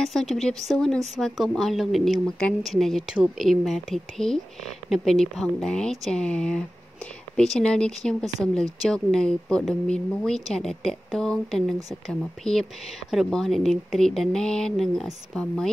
ចាសសូមជម្រាបសួរនិងស្វាគមន៍អស់លោកអ្នកនាងមកកាន់ Channel YouTube Email TT នៅពេលនេះផងដែរចាពី Channel នេះខ្ញុំក៏សូមលើកយកនៅព័ត៌មានមួយចាដែលតកតងទៅនឹងសកម្មភាព របស់អ្នកនាងត្រីដាណានិងអស្វាមី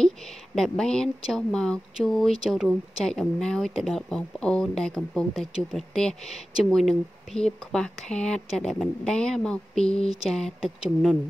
ដែលបានចុះមកជួយចូលរួមចែកអំណោយទៅដល់បងប្អូនដែលកំពុងតែជួបប្រទះជាមួយនឹងភាពខ្វះខាត ចាដែលបណ្ដាលមកពីចាទឹកជំនន់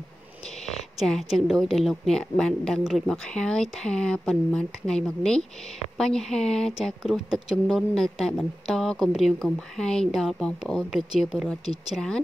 ចាចឹងដោយដែលលោកអ្នកបានដឹងរួចមកហើយថាប៉ុន្មានថ្ងៃមកនេះ បញ្ហាចាគ្រោះទឹកជំនន់នៅតែបន្តគំរាមកំហែងដល់បងប្អូនប្រជាពលរដ្ឋជាច្រើន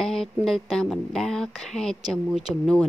ដែលនៅតាមបណ្ដាខេត្តជាមួយចំនួន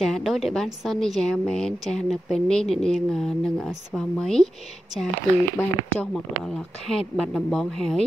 ចាដោយដែលបានសន្យាមែនចានៅពេលនេះអ្នកនាងនឹងស្វាមី ចាគឺបានចុះមកដល់ខេត្តបាត់ដំបងហើយ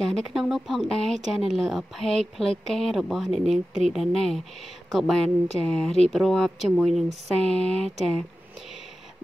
ចានៅក្នុងនោះផងដែរចានៅលើអភេកផ្លូវការរបស់អ្នកនាងត្រីដាណាក៏បានចារៀបរាប់ជាមួយនឹងសារចា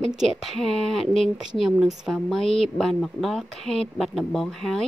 បញ្ជាក់ថានាងខ្ញុំនិងស្វាមី បានមកដល់ខេត្តបាត់ដំបងហើយ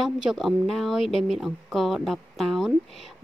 នាំយកអំណោយ ដែលមានអង្គ10តោន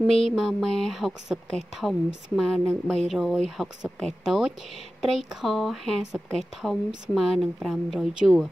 មីម៉ាម៉ា60កេសធំ ស្មើនឹង360កេសតូចត្រីខ50កេសធំស្មើនឹង500យួរ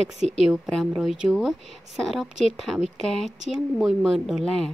ទឹកស៊ីអ៊ីវ500យួរសរុបជាថវិកាជាង10000ដុល្លារ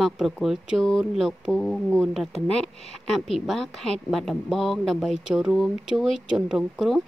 មកប្រគល់ជូនលោកពូងួនរតនៈអភិបាលខេត្តបាត់ដំបង ដើម្បីចូលរួមជួយជនរងគ្រោះ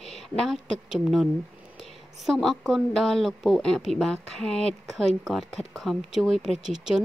ដោយទឹកជំនន់សូមអរគុណដល់លោកពូអភិបាលខេត្តឃើញគាត់ខិតខំជួយប្រជាជន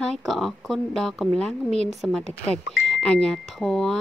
ហើយក៏អរគុណដល់កម្លាំងមានសមត្ថកិច្ចអាជ្ញាធរ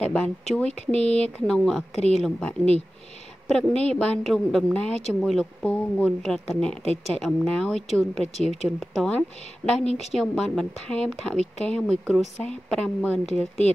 ដែលបានជួយគ្នាក្នុងគ្រាលំបាកនេះ ព្រឹកនេះបានរួមដំណើរជាមួយលោកពូងួនរតនៈទៅចែកអំណោយជូនប្រជាជនផ្ទាល់ដោយនាងខ្ញុំបានបន្ថែមថវិកាមួយគ្រួសារ50000រៀលទៀត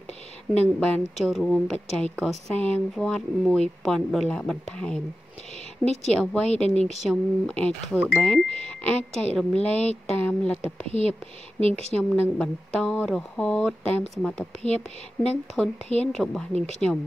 និងបានចូលរួមបច្ច័យកសាងវត្ត1000ដុល្លារបន្ថែមនេះជាអ្វីដែលនាងខ្ញុំអាចធ្វើបាន អាចចែករំលែកតាមលទ្ធភាព នាងខ្ញុំនឹងបន្តរហូតតាមសមត្ថភាព និងធនធានរបស់នាងខ្ញុំ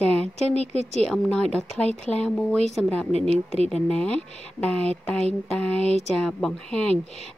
ចាអញ្ចឹងនេះគឺជាអំណោយដ៏ថ្លៃថ្លាមួយ សម្រាប់អ្នកនាងត្រីដាណា ដែលតែងតែចាបង្ហាញ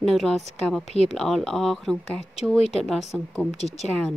នៅរាល់សកម្មភាពល្អល្អក្នុងការជួយទៅដល់សង្គមជាច្រើន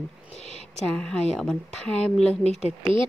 ចាហើយបន្ថែមលើសនេះទៅទៀត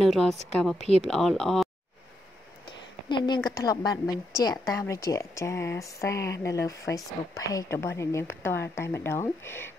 នៅរាល់សកម្មភាពល្អល្អ អ្នកនាងក៏ធ្លាប់បានបញ្ជាក់តាមរយៈចាសារនៅលើ Facebook Page របស់អ្នកនាងផ្ទាល់តែម្ដង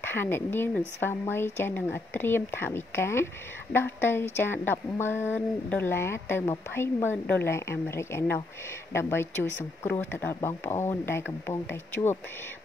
ថាអ្នកនាងនឹងស្វាមីចានឹងត្រៀមថវិកាដោះទៅចា100000ដុល្លារទៅ200,000ដុល្លារអាមេរិកឯណោះដើម្បីជួយសង្គ្រោះទៅដល់បងប្អូន ដែលកំពុងតែជួប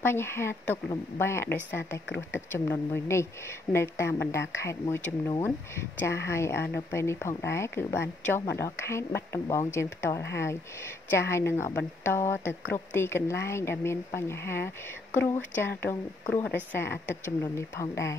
បញ្ហាទុក្ខលំបាកដោយសារតែគ្រោះទឹកជំនន់មួយនេះ នៅតាមបណ្ដាខេត្តមួយចំនួន ចាហើយនៅពេលនេះផងដែរគឺបានចុះមកដល់ខេត្តបាត់ដំបងយើងផ្ទាល់ហើយចាហើយនឹងបន្តទៅគ្រប់ទីកន្លែងដែលមានបញ្ហា គ្រោះចារងគ្រោះដោយសារអទឹកចំនួននេះផងដែរ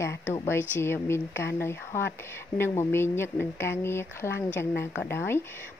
ចាទោះបីជាមានការនឿយហត់និងមមាញឹកនឹងការងារខ្លាំងយ៉ាងណាក៏ដោយ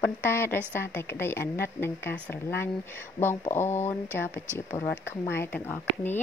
ប៉ុន្តែដោយសារតែក្តីអាណិតនិងការស្រឡាញ់បងប្អូនចាប្រជាពលរដ្ឋខ្មែរទាំងអស់គ្នា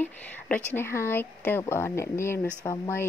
ដូច្នេះហើយទៅអ្នកនាងនិងស្វាមី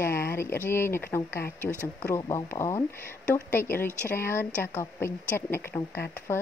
ចារីករាយនៅក្នុងការជួយសង្គ្រោះបងប្អូនទោះតិចឬច្រើនចាក៏ពេញចិត្តនៅក្នុងការធ្វើ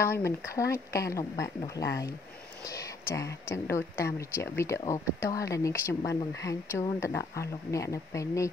ដោយមិនខ្លាចការលំបាកនោះឡើយ។ចាចឹងដូចតាមរយៈវីដេអូផ្ទាល់ដែលនាងខ្ញុំបានបង្ហាញជូនទៅដល់អស់លោកអ្នកនៅពេលនេះ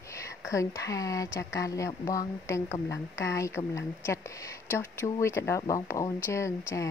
ឃើញថាចាការលះបង់ទាំងកម្លាំងកាយកម្លាំងចិត្តចោះជួយទៅដល់បងប្អូនយើងចា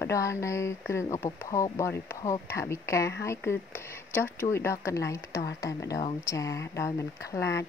ផ្ដល់នៅគ្រឿងឧបភោគបរិភោគថវិកាហើយគឺចោះជួយដល់កន្លែងផ្ទាល់តែម្ដងចាដោយមិនខ្លាច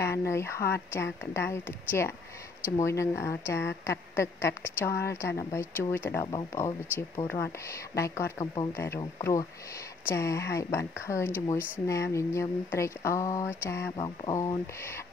ការនឿយហត់ចាក្តៅត្រជាក់ ជាមួយនឹងចាកាត់ទឹកកាត់ខ្យល់ចាដើម្បីជួយទៅដល់បងប្អូនប្រជាពលរដ្ឋដែលគាត់កំពុងតែរងគ្រោះចាហើយបានឃើញជាមួយស្នាមញញឹមត្រេកអរចាបងប្អូន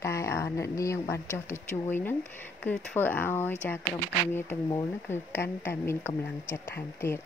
ដែលអ្នកនាងបានចុះទៅជួយហ្នឹងគឺធ្វើឲ្យចាក្រុមការងារទាំងមូលហ្នឹងគឺកាន់តែមានកម្លាំងចិត្តថែមទៀត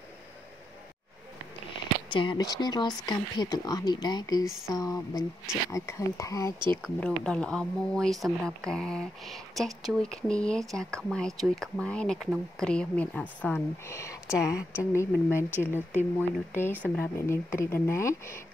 ចាដូច្នេះរាល់សកម្មភាពទាំងអស់នេះដែរគឺសបញ្ជាក់ឲ្យឃើញថាជាគំរូដ៏ល្អមួយ សម្រាប់ការចេះជួយគ្នា ចាខ្មែរជួយខ្មែរនៅក្នុងគ្រាមានអាសន្នចាអញ្ចឹងនេះមិនមែនជាលើកទី1នោះទេ សម្រាប់អ្នកនាងត្រីដាណា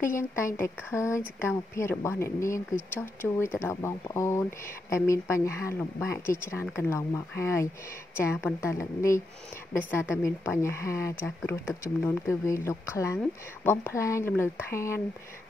គឺយើងតែងតែឃើញសកម្មភាពរបស់អ្នកនាង គឺចោះជួយទៅដល់បងប្អូន ដែលមានបញ្ហាលំបាកជាច្រើនកន្លងមកហើយចាប៉ុន្តែលើកនេះដោយសារតែមានបញ្ហាចាគ្រោះទឹកចំនួនគឺវាលុកខ្លាំងបំផ្លាញលំនៅឋាន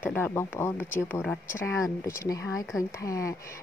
ទៅដល់បងប្អូនប្រជាពលរដ្ឋច្រើនដូច្នេះហើយឃើញថា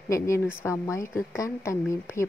អ្នកនាងនិងស្វាមីគឺកាន់តែមានភាព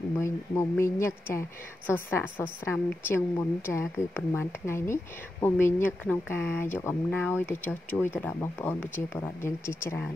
មមាញឹកចាសស័កសស្រាំជាងមុនចាគឺប្រហែលថ្ងៃនេះមមាញឹកក្នុងការយកអំណោយទៅចោះជួយទៅដល់បងប្អូនប្រជាពលរដ្ឋយ៉ាងជាច្រើន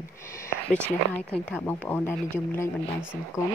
ដូច្នេះហើយឃើញថាបងប្អូនដែលនិយមលេងបណ្ដាញសង្គម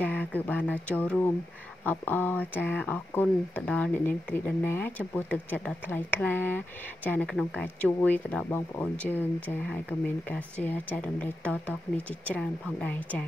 ចាគឺបានចូលរួម អបអរចាអរគុណទៅដល់អ្នកនាងត្រីដណាចំពោះទឹកចិត្តដ៏ថ្លៃថ្លា ចានៅក្នុងការជួយទៅដល់បងប្អូនយើងចាហើយក៏មានការ share ចែករំលែកតតគ្នាជាច្រើនផងដែរចា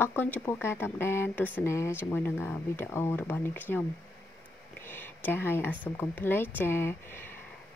អរគុណចំពោះការតាមដានទស្សនាជាមួយនឹងវីដេអូរបស់នាងខ្ញុំចាហើយសូមកុំភ្លេចចា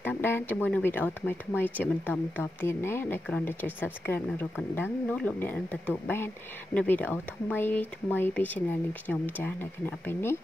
តាមដានជាមួយនឹងវីដេអូថ្មីថ្មីជាបន្តបន្តទៀតណាដែលគ្រាន់តែចុច Subscribe និងរូបកណ្ដឹងនោះលោកអ្នកនឹងទទួលបាននៅវីដេអូថ្មីថ្មីពី Channel នាងខ្ញុំចាស់នៅគណៈពេលនេះ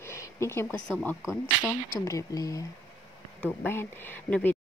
នាងខ្ញុំក៏សូមអរគុណសូមជម្រាបលាទទួលបាននៅវី